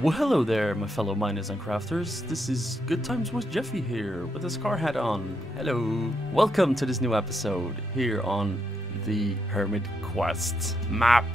Well, hello there, my fellow miners and crafters. This is Good Times with Jeffy here, with his car hat on. Hello. Welcome to this new episode here on the Hermit Quest map.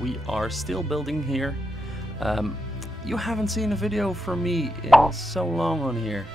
We are still building here. Um, you haven't seen a video from me in so long on here,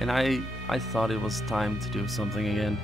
and I I thought it was time to do something again.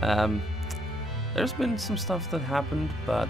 Um, there's been some stuff that happened, but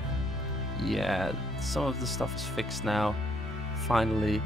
yeah, some of the stuff is fixed now finally.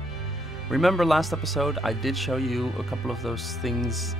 Remember last episode I did show you a couple of those things.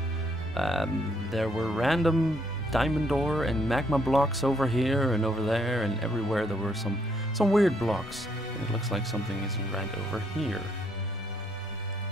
Um, there were random diamond ore and magma blocks over here and over there and everywhere there were some some weird blocks. It looks like something isn't right over here.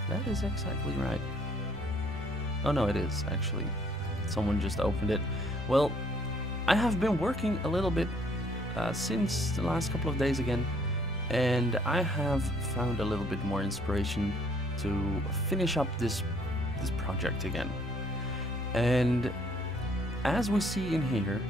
That is exactly right. Oh no, it is actually. Someone just opened it. Well, I have been working a little bit uh, since the last couple of days again and I have found a little bit more inspiration to finish up this this project again. And as we see in here,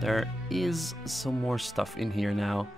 there is some more stuff in here now.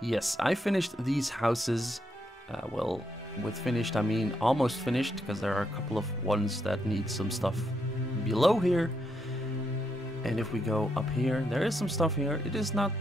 Yes, I finished these houses. Uh, well, with finished I mean almost finished because there are a couple of ones that need some stuff below here. And if we go up here, there is some stuff here. It is not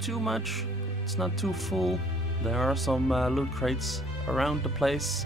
too much, it's not too full. There are some uh, loot crates around the place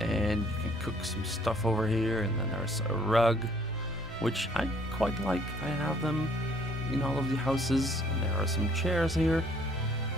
and you can cook some stuff over here and then there's a rug which I quite like. I have them in all of the houses and there are some chairs here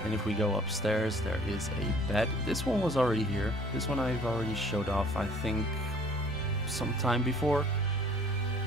and if we go upstairs there is a bed. This one was already here. This one I've already showed off I think some time before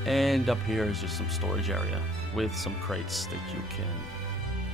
and up here is just some storage area with some crates that you can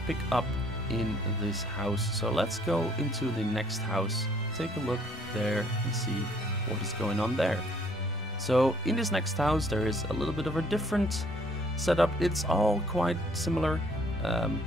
pick up in this house. So let's go into the next house, take a look there and see what is going on there. So in this next house there is a little bit of a different setup. It's all quite similar um,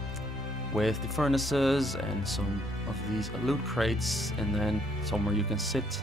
with the furnaces and some of these loot crates and then somewhere you can sit.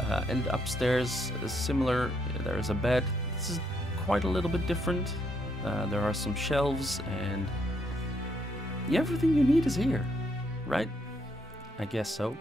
Uh, and upstairs is similar, there is a bed. This is quite a little bit different. Uh, there are some shelves and everything you need is here, right? I guess so.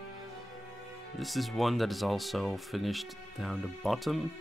This is one that is also finished down the bottom,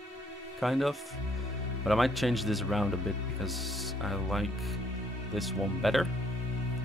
kind of. But I might change this around a bit because I like this one better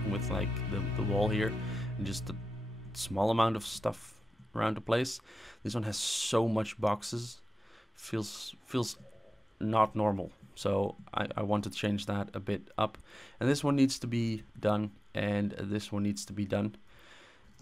with like the, the wall here and just a small amount of stuff around the place. This one has so much boxes, feels feels not normal. So I, I want to change that a bit up. And this one needs to be done and this one needs to be done.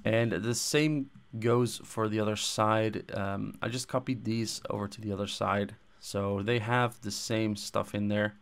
And the same goes for the other side. Um, I just copied these over to the other side. So they have the same stuff in there.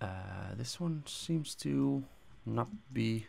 Uh, this one seems to not be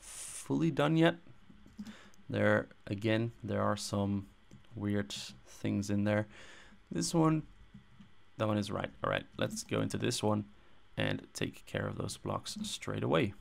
fully done yet. There, again, there are some weird things in there. This one, that one is right. All right, let's go into this one and take care of those blocks straight away.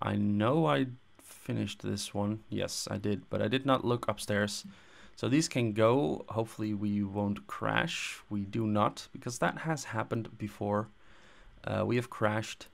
I know I finished this one. Yes, I did, but I did not look upstairs. So these can go. Hopefully we won't crash. We do not, because that has happened before. Uh, we have crashed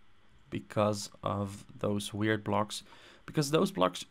because of those weird blocks. Because those blocks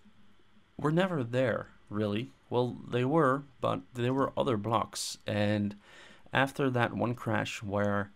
were never there, really. Well, they were, but there were other blocks. And after that one crash where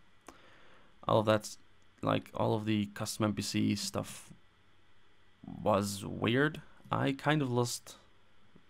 all of that, like all of the custom NPC stuff was weird. I kind of lost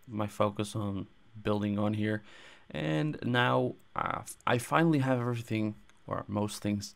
my focus on building on here and now uh, I finally have everything or most things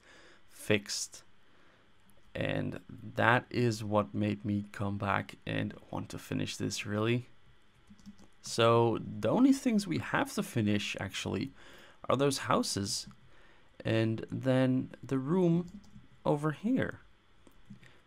fixed and that is what made me come back and want to finish this really. So the only things we have to finish actually are those houses and then the room over here.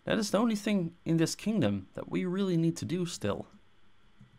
That is the only thing in this kingdom that we really need to do still.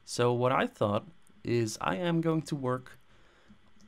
So what I thought is I am going to work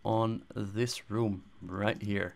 on this room right here.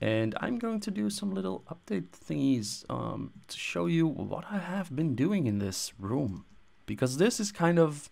And I'm going to do some little update thingies um, to show you what I have been doing in this room. Because this is kind of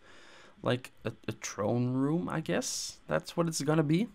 like a, a throne room, I guess. That's what it's gonna be.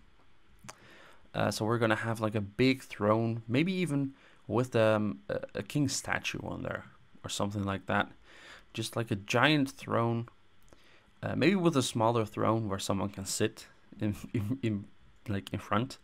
Uh, so we're gonna have like a big throne, maybe even with um, a, a king statue on there or something like that, just like a giant throne, uh, maybe with a smaller throne where someone can sit in, in, in like in front,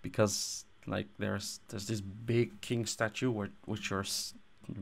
because like there's there's this big king statue where, which you're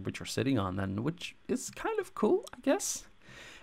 which you're sitting on, and which is kind of cool, I guess.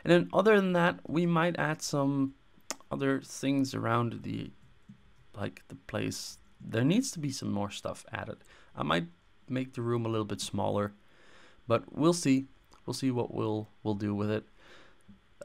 And then other than that, we might add some other things around the like the place. There needs to be some more stuff added. I might make the room a little bit smaller, but we'll see. We'll see what we'll we'll do with it.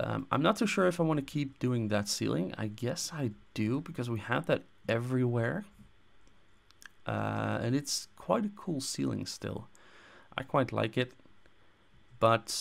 Um, I'm not too sure if I want to keep doing that ceiling. I guess I do because we have that everywhere. Uh, and it's quite a cool ceiling still. I quite like it, but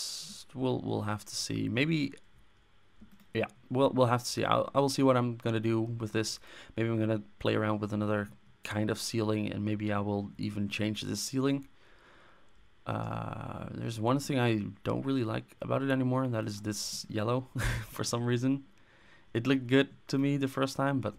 we'll we'll have to see. Maybe, yeah, we'll we'll have to see. I'll, I will see what I'm gonna do with this. Maybe I'm gonna play around with another kind of ceiling, and maybe I will even change this ceiling. Uh, there's one thing I don't really like about it anymore, and that is this yellow. for some reason, it looked good to me the first time, but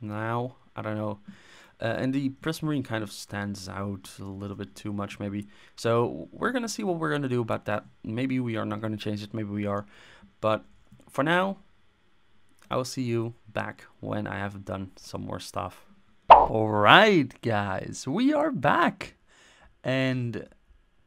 now I don't know. Uh, and the prismarine kind of stands out a little bit too much, maybe. So we're to see what we're to do about that. Maybe we are not to change it, maybe we are. But for now, I will see you back when I have done some more stuff. Alright, guys, we are back. And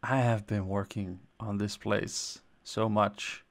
I have been working on this place so much.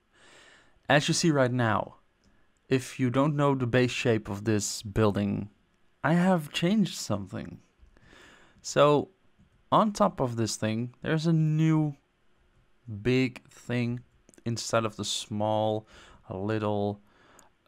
As you see right now, if you don't know the base shape of this building I have changed something. So on top of this thing, there's a new big thing instead of the small little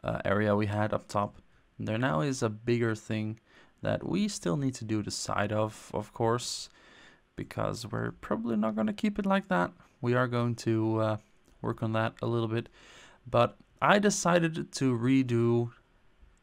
uh, area we had up top. There now is a bigger thing that we still need to do the side of, of course, because we're probably not going to keep it like that. We are going to uh, work on that a little bit. But I decided to redo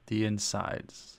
the insides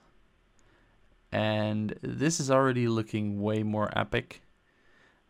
and this is already looking way more epic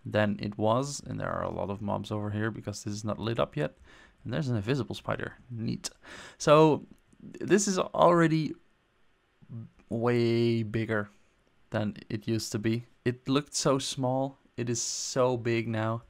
than it was and there are a lot of mobs over here because this is not lit up yet and there's an invisible spider. Neat. So this is already way bigger than it used to be. It looked so small. It is so big now.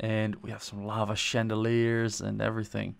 And we have some lava chandeliers and everything.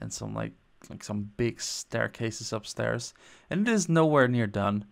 And some like like some big staircases upstairs. And it is nowhere near done.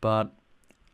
But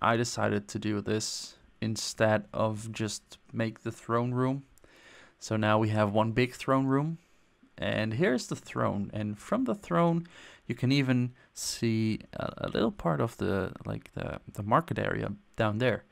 I decided to do this instead of just make the throne room. So now we have one big throne room and here's the throne and from the throne you can even see a, a little part of the like the, the market area down there.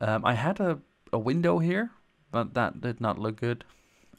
Um, I had a, a window here but that did not look good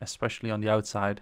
especially on the outside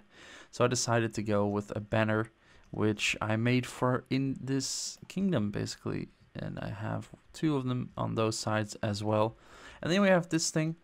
so I decided to go with a banner which I made for in this kingdom basically and I have two of them on those sides as well. And then we have this thing.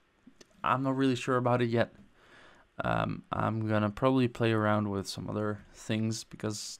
I'm not really sure about it yet. Um, I'm gonna probably play around with some other things because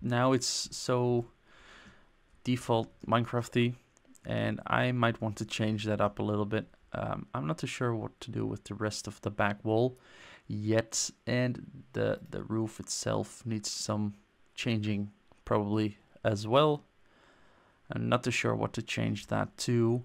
now it's so default Minecrafty and I might want to change that up a little bit. Um, I'm not too sure what to do with the rest of the back wall yet and the, the roof itself needs some changing probably as well. I'm not too sure what to change that to.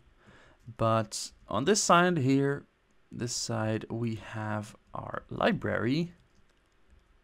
But on this side here, this side, we have our library.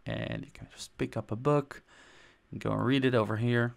And you can just pick up a book and go and read it over here.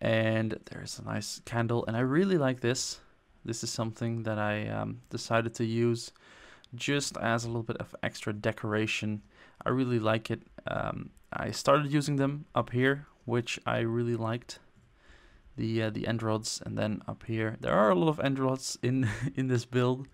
And there's a nice candle. And I really like this. This is something that I um, decided to use just as a little bit of extra decoration. I really like it. Um, I started using them up here, which I really liked the uh, the end rods and then up here there are a lot of end rods in in this build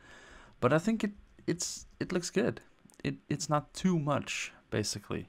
but I think it it's it looks good. It it's not too much basically.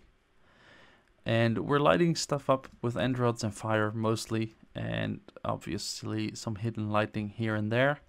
And we're lighting stuff up with end rods and fire mostly and obviously some hidden lighting here and there.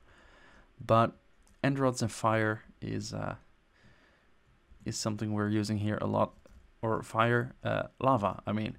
But end rods and fire is uh, is something we're using here a lot. Or fire uh, lava I mean.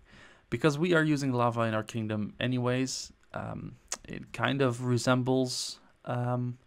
Because we are using lava in our kingdom anyways, um, it kind of resembles um,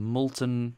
molten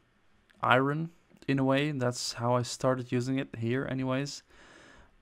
iron in a way. That's how I started using it here anyways.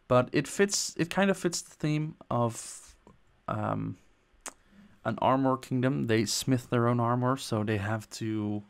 But it fits, it kind of fits the theme of um, an armor kingdom. They smith their own armor, so they have to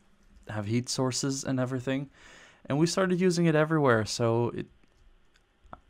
have heat sources and everything. and we started using it everywhere. So it,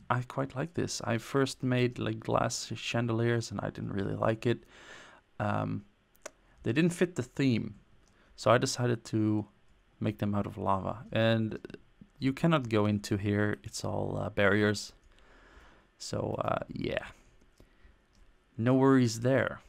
I quite like this. I first made like glass chandeliers, and I didn't really like it. Um, they didn't fit the theme, so I decided to make them out of lava. And you cannot go into here; it's all uh, barriers. So uh, yeah, no worries there.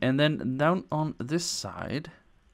And then down on this side,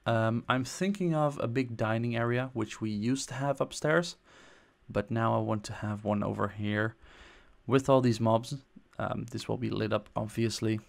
um, I'm thinking of a big dining area, which we used to have upstairs, but now I want to have one over here with all these mobs. Um, this will be lit up, obviously,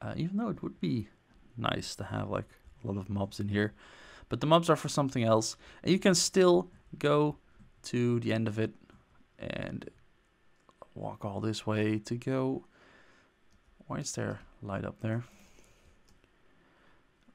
uh, even though it would be nice to have like a lot of mobs in here. But the mobs are for something else, and you can still go to the end of it and walk all this way to go. Why is there light up there?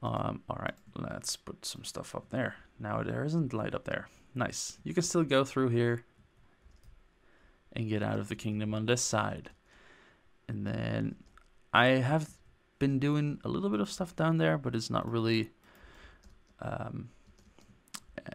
Um, all right, let's put some stuff up there. Now there isn't light up there. Nice. You can still go through here and get out of the kingdom on this side. And then I have been doing a little bit of stuff down there, but it's not really um,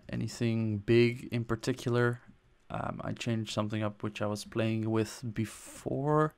anything big in particular. Um, I changed something up which I was playing with before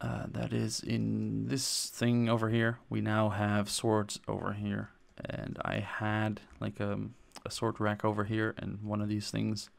uh, that is in this thing over here. We now have swords over here. And I had like a, um, a sword rack over here and one of these things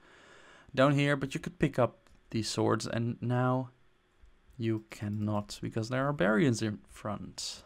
down here. But you could pick up these swords and now you cannot because there are barriers in front.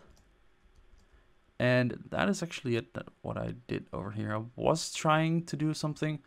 And that is actually it, that what I did over here. I was trying to do something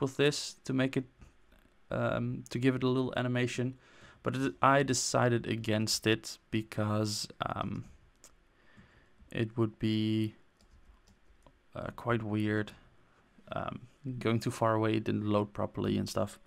with this to make it, um, to give it a little animation but I decided against it because um, it would be uh, quite weird. Um, going too far away didn't load properly and stuff.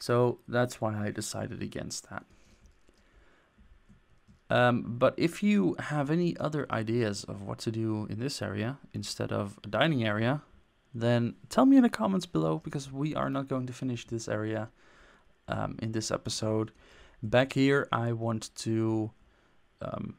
So that's why I decided against that. Um, but if you have any other ideas of what to do in this area instead of a dining area, then tell me in the comments below because we are not going to finish this area um, in this episode. Back here, I want to um,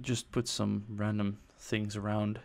just put some random things around.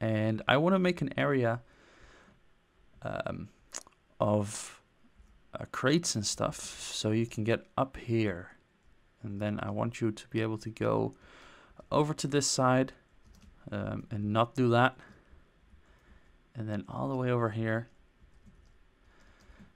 And I want to make an area um, of uh, crates and stuff so you can get up here. And then I want you to be able to go over to this side um, and not do that. And then all the way over here,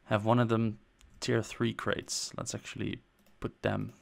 have one of them tier 3 crates. Let's actually put them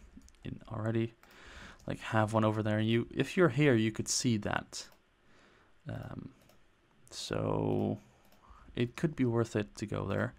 in already. Like have one over there. And you, if you're here, you could see that. Um, so it could be worth it to go there.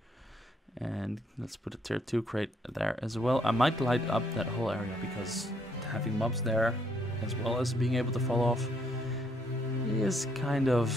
And let's put a tier 2 crate there as well. I might light up that whole area because having mobs there as well as being able to fall off is kind of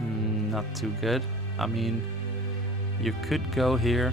not too good. I mean, you could go here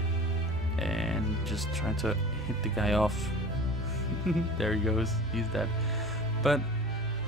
and just try to hit the guy off. there he goes, he's dead. But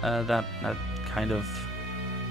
uh, that that kind of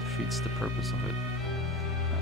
defeats the purpose of it,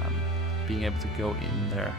um, being able to go in there.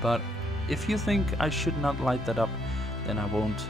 But if you think I should not light that up, then I won't.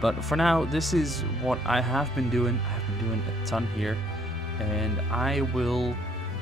But for now, this is what I have been doing. I have been doing a ton here, and I will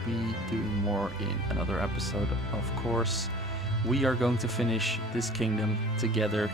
be doing more in another episode, of course. We are going to finish this kingdom together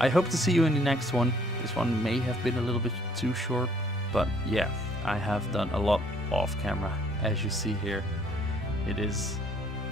I hope to see you in the next one. This one may have been a little bit too short, but yeah, I have done a lot off camera, as you see here. It is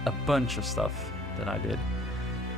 a bunch of stuff that I did.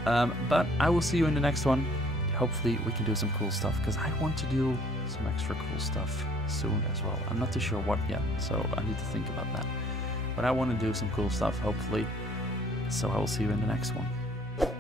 Um, but I will see you in the next one. Hopefully we can do some cool stuff, because I want to do some extra cool stuff soon as well. I'm not too sure what yet, so I need to think about that. But I want to do some cool stuff, hopefully. So I will see you in the next one.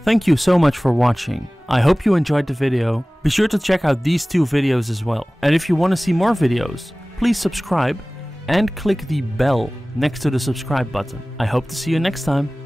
Thank you so much for watching. I hope you enjoyed the video. Be sure to check out these two videos as well. And if you want to see more videos, please subscribe and click the bell next to the subscribe button. I hope to see you next time.